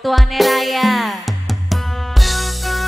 Tuane Raya.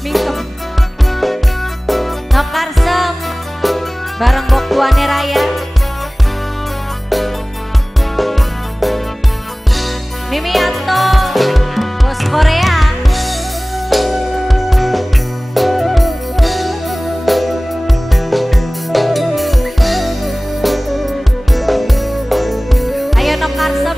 Mingkem Nokarsem Bareng Bok Tuane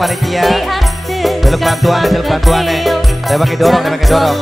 panitia. Deluk bantuan deluk bantuan eh. Saya pakai dorong, saya pakai dorong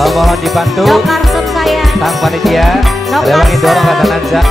oh, Mohon dibantu. Nok arsem sayang. Tang panitia. Saya pakai dorong kata nanjak.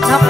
Nok